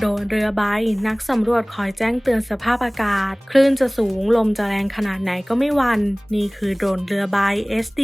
โดรือใบ นักสำรวจคอยแจ้งเตือนสภาพอากาศ คลื่นจะสูงลมจะแรงขนาดไหนก็ไม่วัน นี่คือโดรนเรือใบ SD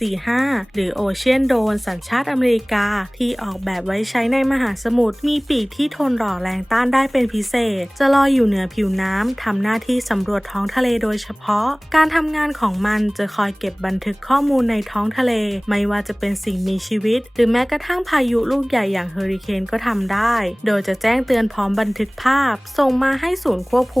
1045หรือ Ocean Drone สัญชาติอเมริกา ที่ออกแบบไว้ใช้ในมหาสมุทรมีปีกที่ทนหล่อแรงต้านได้เป็นพิเศษ จะลอยอยู่เหนือผิวน้ำทำหน้าที่สำรวจท้องทะเลโดยเฉพาะ การทำงานของมันจะคอยเก็บบันทึกข้อมูลในท้องทะเล ไม่ว่าจะเป็นสิ่งมีชีวิต หรือแม้กระทั่งพายุลูกใหญ่อย่างเฮอริเคนก็ทำได้ โดยจะแจ้งเตือนพร้อมบันทึกภาพ ส่งมาให้ศูนย์ควบคุ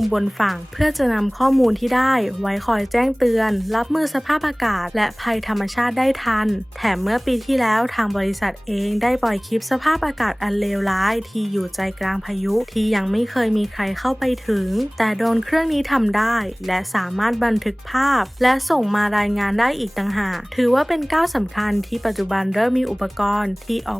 มบนฝั่ง เพื่อจะนำข้อมูลที่ได้ ไว้คอยแจ้งเตือน รับมือสภาพอากาศ และภัยธรรมชาติได้ทัน แถมเมื่อปีที่แล้วทางบริษัทเองได้ปล่อยคลิปสภาพอากาศอันเลวร้าย ที่อยู่ใจกลางพายุที่ยังไม่เคยมีใครเข้าไปถึง แต่โดนเครื่องนี้ทำได้ และสามารถบันทึกภาพ และส่งมารายงานได้อีกต่างหากถือว่าเป็นก้าวสำคัญที่ปัจจุบันเริ่มมีอุปกรณ์ ที่ออ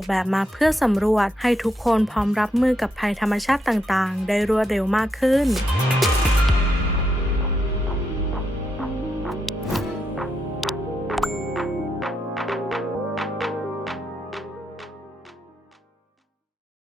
กแบบมาเพื่อสำรวจให้ทุกคนพร้อมรับมือกับภัยธรรมชาติต่างๆ ได้รวดเร็วมากขึ้น